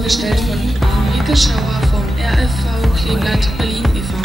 zusammengestellt von Ulrike Schauer vom RFV Kleeblatt Berlin e.V.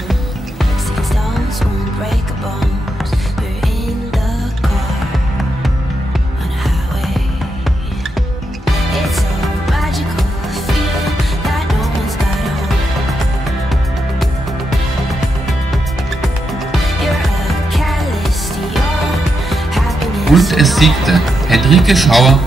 Und es siegte Henrike Schauer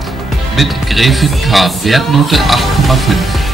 mit Gräfin K. Wertnote 8,5.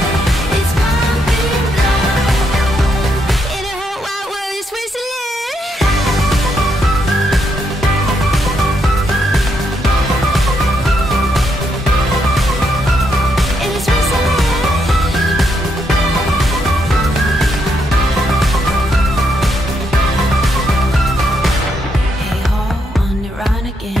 again.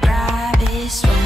Grab his.